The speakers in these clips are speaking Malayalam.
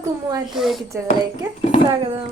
എല്ലാവർക്കും മൂവാറ്റുപുഴ കിച്ചണിലേക്ക് സ്വാഗതം.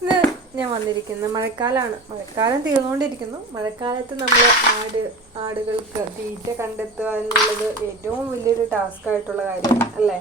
ഇന്ന് ഞാൻ വന്നിരിക്കുന്നത് മഴക്കാലമാണ് മഴക്കാലം തീർന്നുകൊണ്ടിരിക്കുന്നു. മഴക്കാലത്ത് നമ്മൾ ആട് ആടുകൾക്ക് തീറ്റ കണ്ടെത്തുക എന്നുള്ളത് ഏറ്റവും വലിയൊരു ടാസ്ക് ആയിട്ടുള്ള കാര്യമാണ് അല്ലേ?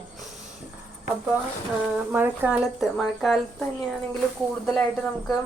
അപ്പോൾ മഴക്കാലത്ത് മഴക്കാലത്ത് തന്നെയാണെങ്കിൽ കൂടുതലായിട്ട് നമുക്ക്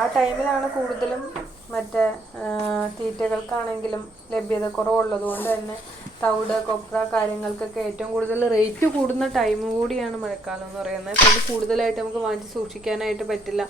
ആ ടൈമിലാണ് കൂടുതലും മറ്റേ തീറ്റകൾക്കാണെങ്കിലും ലഭ്യത കുറവുള്ളത് കൊണ്ട് തന്നെ തവിട് കൊപ്ര കാര്യങ്ങൾക്കൊക്കെ ഏറ്റവും കൂടുതൽ റേറ്റ് കൂടുന്ന ടൈം കൂടിയാണ് മഴക്കാലം എന്ന് പറയുന്നത്. അത് കൂടുതലായിട്ട് നമുക്ക് വാങ്ങിച്ച് സൂക്ഷിക്കാനായിട്ട് പറ്റില്ല.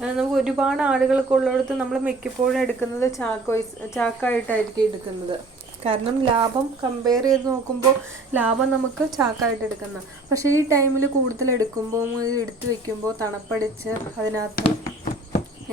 നമുക്ക് ഒരുപാട് ആടുകളൊക്കെ ഉള്ളിടത്ത് നമ്മൾ മിക്കപ്പോഴും എടുക്കുന്നത് ചാക്ക് ചാക്കായിട്ടായിരിക്കും എടുക്കുന്നത്. കാരണം ലാഭം കമ്പയർ ചെയ്ത് നോക്കുമ്പോൾ ലാഭം നമുക്ക് ചാക്കായിട്ട് എടുക്കുന്ന പക്ഷേ ഈ ടൈമിൽ കൂടുതൽ എടുക്കുമ്പോൾ എടുത്തു വെക്കുമ്പോൾ തണുപ്പടിച്ച് അതിനകത്ത്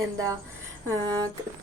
എന്താ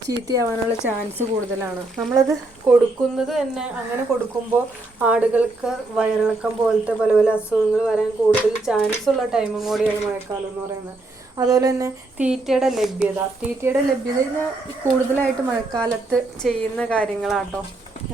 ചീത്തയാവാനുള്ള ചാൻസ് കൂടുതലാണ്. നമ്മളത് കൊടുക്കുന്നത് തന്നെ അങ്ങനെ കൊടുക്കുമ്പോൾ ആടുകൾക്ക് വയറിളക്കം പോലത്തെ പല പല അസുഖങ്ങൾ വരാൻ കൂടുതൽ ചാൻസ് ഉള്ള ടൈമും കൂടിയാണ് മഴക്കാലം എന്ന് പറയുന്നത്. അതുപോലെ തന്നെ തീറ്റയുടെ ലഭ്യത. തീറ്റയുടെ ലഭ്യത കൂടുതലായിട്ട് മഴക്കാലത്ത് ചെയ്യുന്ന കാര്യങ്ങളാട്ടോ.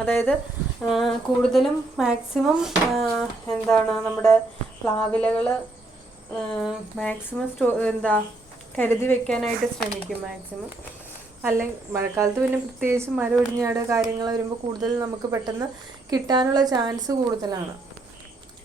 അതായത് കൂടുതലും മാക്സിമം എന്താണ് നമ്മുടെ പ്ലാവിലകൾ മാക്സിമം സ്റ്റോ എന്താ കരുതി വെക്കാനായിട്ട് ശ്രമിക്കും മാക്സിമം. അല്ലെങ്കിൽ മഴക്കാലത്ത് പിന്നെ പ്രത്യേകിച്ച് മരം കാര്യങ്ങൾ വരുമ്പോൾ കൂടുതൽ നമുക്ക് പെട്ടെന്ന് കിട്ടാനുള്ള ചാൻസ് കൂടുതലാണ്.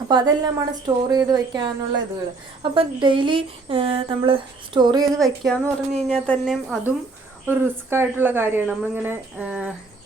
അപ്പോൾ അതെല്ലാമാണ് സ്റ്റോർ ചെയ്ത് വയ്ക്കാനുള്ള ഇതുകൾ അപ്പം ഡെയിലി നമ്മൾ സ്റ്റോർ ചെയ്ത് വയ്ക്കുക എന്ന് പറഞ്ഞു കഴിഞ്ഞാൽ തന്നെ അതും ഒരു റിസ്ക് ആയിട്ടുള്ള കാര്യമാണ്. നമ്മളിങ്ങനെ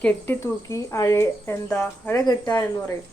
കെട്ടി തൂക്കി അഴ എന്താ അഴ കെട്ടുക എന്ന് പറയും.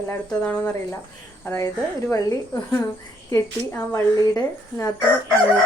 എല്ലായിടത്തും അതാണോന്ന് അറിയില്ല അതായത് ഒരു വള്ളി കെട്ടി ആ വള്ളിയുടെ അകത്ത്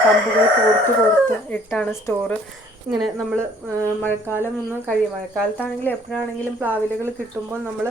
കമ്പുകൾ കോർത്ത് കോർത്ത് ഇട്ടാണ് സ്റ്റോർ ഇങ്ങനെ നമ്മൾ മഴക്കാലം ഒന്ന് കഴിയും. മഴക്കാലത്താണെങ്കിലും എപ്പോഴാണെങ്കിലും പ്ലാവിലകൾ കിട്ടുമ്പോൾ നമ്മൾ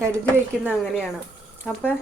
കരുതി വയ്ക്കുന്ന അങ്ങനെയാണ്. അപ്പം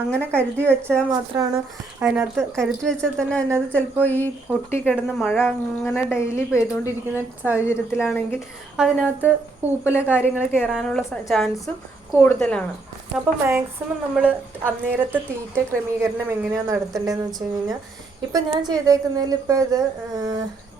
അങ്ങനെ കരുതി വെച്ചാൽ മാത്രമാണ് അതിനകത്ത് കരുതി വെച്ചാൽ തന്നെ അതിനകത്ത് ചിലപ്പോൾ ഈ ഒട്ടിക്കിടന്ന മഴ അങ്ങനെ ഡെയിലി പെയ്തുകൊണ്ടിരിക്കുന്ന സാഹചര്യത്തിലാണെങ്കിൽ അതിനകത്ത് പൂപ്പല കാര്യങ്ങൾ കയറാനുള്ള ചാൻസും കൂടുതലാണ്. അപ്പോൾ മാക്സിമം നമ്മൾ അന്നേരത്തെ തീറ്റ ക്രമീകരണം എങ്ങനെയാണ് നടത്തേണ്ടതെന്ന് വെച്ച് കഴിഞ്ഞാൽ ഇപ്പം ഞാൻ ചെയ്തേക്കുന്നതിൽ ഇപ്പോൾ ഇത്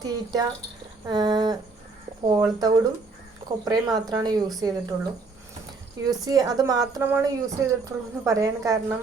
തീറ്റ ഓളത്തവിടും കൊപ്രയും മാത്രമാണ് യൂസ് ചെയ്തിട്ടുള്ളൂ. യൂസ് ചെയ്യുക അത് മാത്രമാണ് യൂസ് ചെയ്തിട്ടുള്ളൂ എന്ന് പറയാൻ കാരണം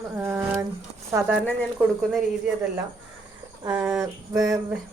സാധാരണ ഞാൻ കൊടുക്കുന്ന രീതി അതല്ല.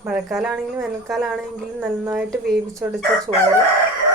മഴക്കാലാണെങ്കിലും വേനൽക്കാലാണെങ്കിലും നന്നായിട്ട് വേവിച്ചൊടിച്ച ചോറ്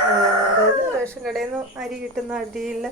അതായത് റേഷൻ കടയിൽ നിന്ന് അരി കിട്ടുന്ന അരിയിൽ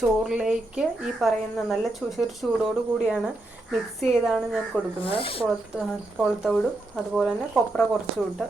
ചോറിലേക്ക് ഈ പറയുന്ന നല്ല ചൂ ചെറു ചൂടോട് കൂടിയാണ് മിക്സ് ചെയ്താണ് ഞാൻ കൊടുക്കുന്നത്. പുളത്ത് പുളത്തോടും അതുപോലെ തന്നെ കൊപ്ര കുറച്ചും ഇട്ട്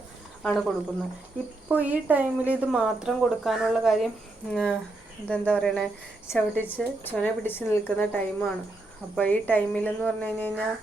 ആണ് കൊടുക്കുന്നത്. ഇപ്പോൾ ഈ ടൈമിൽ ഇത് മാത്രം കൊടുക്കാനുള്ള കാര്യം ഇതെന്താ പറയണേ? ചവിട്ടിച്ച് ചുന പിടിച്ച് നിൽക്കുന്ന ടൈമാണ് അപ്പോൾ ഈ ടൈമിലെന്ന് പറഞ്ഞു കഴിഞ്ഞ് കഴിഞ്ഞാൽ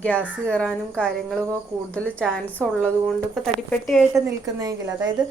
ഗ്യാസ് കയറാനും കാര്യങ്ങളൊക്കെ കൂടുതൽ ചാൻസ് ഉള്ളത് കൊണ്ട് ഇപ്പോൾ തടിപ്പെട്ടിയായിട്ട് നിൽക്കുന്നതെങ്കിൽ അതായത്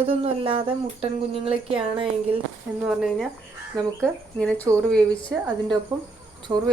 ഇതൊന്നും അല്ലാതെ മുട്ടൻ കുഞ്ഞുങ്ങളൊക്കെ ആണെങ്കിൽ എന്ന് പറഞ്ഞു കഴിഞ്ഞാൽ നമുക്ക് ഇങ്ങനെ ചോറ് വേവിച്ച് അതിന്റെ ഒപ്പം ചോറ്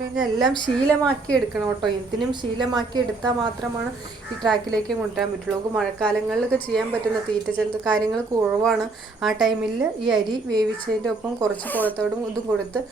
കഴിഞ്ഞാൽ എല്ലാം ശീലമാക്കി എടുക്കണം കേട്ടോ. എന്തിനും ശീലമാക്കി എടുത്താൽ മാത്രമാണ് ഈ ട്രാക്കിലേക്ക് കൊണ്ടുവരാൻ പറ്റുള്ളൂ. നമുക്ക് മഴക്കാലങ്ങളിലൊക്കെ ചെയ്യാൻ പറ്റുന്ന തീറ്റ ചില കാര്യങ്ങൾ കുറവാണ്. ആ ടൈമിൽ ഈ അരി വേവിച്ചതിന്റെ ഒപ്പം കുറച്ച് കുളത്തോടും ഇതും കൊടുത്ത്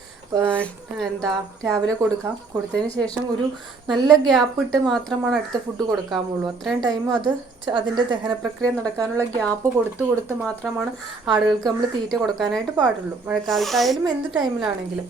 എന്താ രാവിലെ കൊടുക്കാം. കൊടുത്തതിന് ശേഷം ഒരു നല്ല ഗ്യാപ്പ് ഇട്ട് മാത്രമാണ് അടുത്ത ഫുഡ് കൊടുക്കാമുള്ളൂ അത്രയും ടൈം അത് അതിന്റെ ദഹന പ്രക്രിയ നടക്കാനുള്ള ഗ്യാപ്പ് കൊടുത്ത് കൊടുത്ത് മാത്രമാണ് ആളുകൾക്ക് നമ്മൾ തീറ്റ കൊടുക്കാനായിട്ട് പാടുള്ളൂ. മഴക്കാലത്തായാലും എന്ത് ടൈമിലാണെങ്കിലും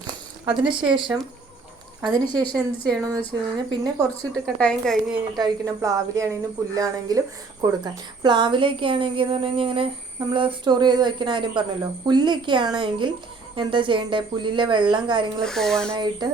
അതിനുശേഷം അതിനുശേഷം എന്ത് ചെയ്യണമെന്ന് വെച്ച് കഴിഞ്ഞാൽ പിന്നെ കുറച്ച് ടൈം കഴിഞ്ഞ് കഴിഞ്ഞിട്ടായിരിക്കണം പ്ലാവിലയാണെങ്കിലും പുല്ലാണെങ്കിലും കൊടുക്കാൻ. പ്ലാവിലൊക്കെ ആണെങ്കിൽ എന്ന് പറഞ്ഞു ഇങ്ങനെ നമ്മൾ സ്റ്റോർ ചെയ്ത് വയ്ക്കുന്ന ആരും പറഞ്ഞല്ലോ. പുല്ലൊക്കെ ആണെങ്കിൽ എന്താ ചെയ്യേണ്ടത് പുല്ലിലെ വെള്ളം കാര്യങ്ങൾ പോകാനായിട്ട്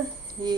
ഈ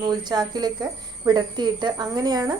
നൂൽച്ചാക്കിലൊക്കെ വിടർത്തിയിട്ട് അങ്ങനെയാണ്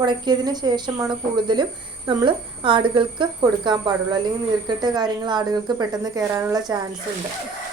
ഉണക്കിയതിന് ശേഷമാണ് കൂടുതലും നമ്മൾ ആടുകൾക്ക് കൊടുക്കാൻ പാടുള്ളൂ. അല്ലെങ്കിൽ നീർക്കെട്ട് കാര്യങ്ങൾ ആടുകൾക്ക് പെട്ടെന്ന് കയറാനുള്ള ചാൻസ് ഉണ്ട്.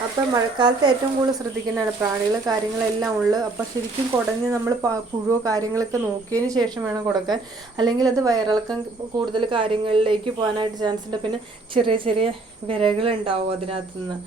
അപ്പം മഴക്കാലത്ത് ഏറ്റവും കൂടുതൽ ശ്രദ്ധിക്കേണ്ടതാണ് പ്രാണികൾ കാര്യങ്ങളെല്ലാം ഉള്ളു. അപ്പം ശരിക്കും കുടഞ്ഞ് നമ്മൾ പുഴുവോ കാര്യങ്ങളൊക്കെ നോക്കിയതിന് ശേഷം വേണം കൊടുക്കാൻ. അല്ലെങ്കിൽ അത് വയറിളക്കം കൂടുതൽ കാര്യങ്ങളിലേക്ക് പോകാനായിട്ട് ചാൻസ് ഉണ്ട്. പിന്നെ ചെറിയ ചെറിയ വിരകളുണ്ടാവും അതിനകത്തുനിന്ന്.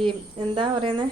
ഈ എന്താ പറയുന്നത്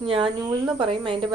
ഞാഞ്ഞൂൽ എന്ന് പറയും അതിന്റെ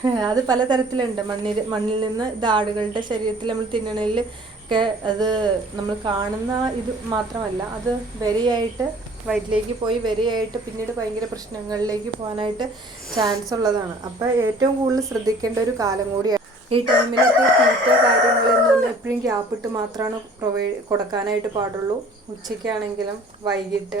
അത് പലതരത്തിലുണ്ട്. മണ്ണിൽ മണ്ണിൽ നിന്ന് ഇത് ആടുകളുടെ ശരീരത്തിൽ നമ്മൾ തിന്നണതിൽ ഒക്കെ അത് നമ്മൾ കാണുന്ന ഇത് മാത്രമല്ല അത് വരിയായിട്ട് വയറ്റിലേക്ക് പോയി വരിയായിട്ട് പിന്നീട് ഭയങ്കര പ്രശ്നങ്ങളിലേക്ക് പോകാനായിട്ട് ചാൻസ് ഉള്ളതാണ് അപ്പോൾ ഏറ്റവും കൂടുതൽ ശ്രദ്ധിക്കേണ്ട ഒരു കാലം കൂടിയാണ് ഈ ടൈമിലൊക്കെ തീറ്റ കാര്യങ്ങളൊന്നും എപ്പോഴും ഗ്യാപ്പിട്ട് മാത്രമാണ് പ്രൊവൈഡ് കൊടുക്കാനായിട്ട് പാടുള്ളൂ. ഉച്ചയ്ക്കാണെങ്കിലും വൈകിട്ട്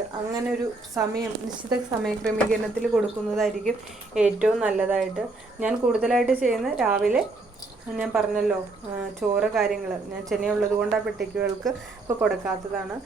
അങ്ങനെ ഒരു സമയം നിശ്ചിത സമയ ക്രമീകരണത്തിൽ കൊടുക്കുന്നതായിരിക്കും ഏറ്റവും നല്ലതായിട്ട്. ഞാൻ കൂടുതലായിട്ട് ചെയ്യുന്നത് രാവിലെ ഞാൻ പറഞ്ഞല്ലോ ചോറ് കാര്യങ്ങൾ ഞാൻ ചെന്നൈയുള്ളത് കൊണ്ട് ആ പെട്ടിക്കുകൾക്ക് ഇപ്പോൾ കൊടുക്കാത്തതാണ്.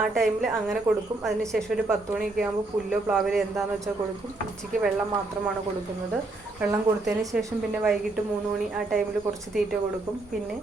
ആ ടൈമിൽ അങ്ങനെ കൊടുക്കും. അതിനുശേഷം ഒരു പത്ത് മണിയൊക്കെ ആകുമ്പോൾ പുല്ലോ പ്ലാവിലോ എന്താണെന്ന് വെച്ചാൽ കൊടുക്കും. ഉച്ചയ്ക്ക് വെള്ളം മാത്രമാണ് കൊടുക്കുന്നത്. വെള്ളം കൊടുത്തതിന് ശേഷം പിന്നെ വൈകിട്ട് മൂന്ന് മണി ആ ടൈമിൽ കുറച്ച് തീറ്റ കൊടുക്കും. പിന്നെ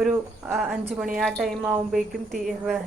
ഒരു അഞ്ച് മണി ആ ടൈം ആകുമ്പോഴേക്കും തീ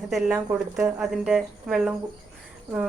ഇതെല്ലാം കൊടുത്ത് അതിന്റെ വെള്ളം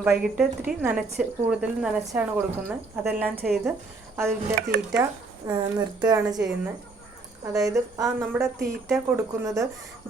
വൈകിട്ട് ഇത്തിരി നനച്ച് കൂടുതൽ നനച്ചാണ് കൊടുക്കുന്നത്. അതെല്ലാം ചെയ്ത് അതിന്റെ തീറ്റ നിർത്തുകയാണ് ചെയ്യുന്നത്. അതായത് ആ നമ്മുടെ തീറ്റ കൊടുക്കുന്നത്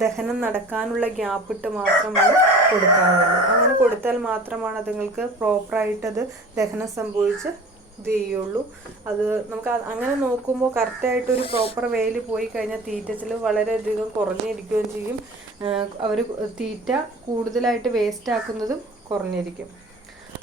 ദഹനം നടക്കാനുള്ള ഗ്യാപ്പിട്ട് മാത്രമാണ് കൊടുക്കാറുള്ളത്. അങ്ങനെ കൊടുത്താൽ മാത്രമാണ് അതുങ്ങൾക്ക് പ്രോപ്പറായിട്ടത് ദഹനം സംഭവിച്ച് ഇത് ചെയ്യുള്ളൂ. അത് നമുക്ക് അങ്ങനെ നോക്കുമ്പോൾ കറക്റ്റായിട്ടൊരു പ്രോപ്പർ വേയിൽ പോയി കഴിഞ്ഞാൽ തീറ്റത്തിൽ വളരെയധികം കുറഞ്ഞിരിക്കുകയും ചെയ്യും. അവർ തീറ്റ കൂടുതലായിട്ട് വേസ്റ്റ് ആക്കുന്നതും കുറഞ്ഞിരിക്കും.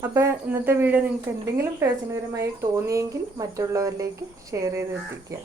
അപ്പോൾ ഇന്നത്തെ വീഡിയോ നിങ്ങൾക്ക് എന്തെങ്കിലും പ്രയോജനകരമായി തോന്നിയെങ്കിൽ മറ്റുള്ളവരിലേക്ക് ഷെയർ ചെയ്ത് എത്തിക്കുക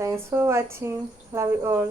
thanks for watching love you all